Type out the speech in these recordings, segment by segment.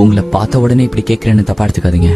உங்களை பார்த்த உடனே இப்படி கேட்குறேன்னு தப்பா எடுத்துக்காதீங்க.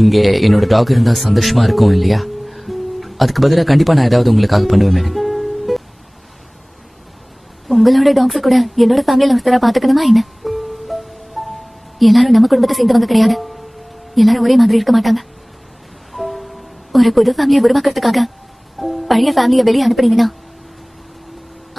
இங்கே என்னோட டாக் இருந்தால் சந்தோஷமா இருக்கும் இல்லையா? அதுக்கு பதிலா கண்டிப்பா நான் ஏதாவது உங்களுக்காக பண்ணுவேன் மேடம் உங்களோட டாக்ஸ் கூட என்னோட ஃபேமிலியில் ஒருத்தரா பாத்துக்கணுமா என்ன? எல்லாரும் நம்ம குடும்பத்தை சேர்ந்தவங்க கிடையாது. எல்லாரும் ஒரே மாதிரி இருக்க மாட்டாங்க. ஒரு புது ஃபேமிலியை உருவாக்குறதுக்காக பழைய ஃபேமிலியை வெளியே அனுப்புனீங்கன்னா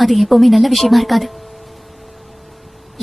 அது எப்பவுமே நல்ல விஷயமா இருக்காது.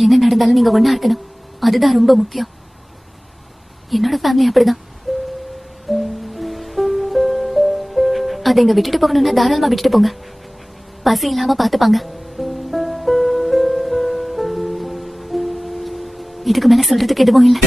என்ன நடந்தாலும் நீங்க ஒன்னா இருக்கணும். அதுதான் ரொம்ப முக்கியம். என்னோட ஃபேமிலி அப்படிதான். அதை இங்க விட்டுட்டு போகணும்னா தாராளமா விட்டுட்டு போங்க. பசி இல்லாம பாத்துப்பாங்க. இதுக்கு மேல சொல்றதுக்கு எதுவும் இல்ல.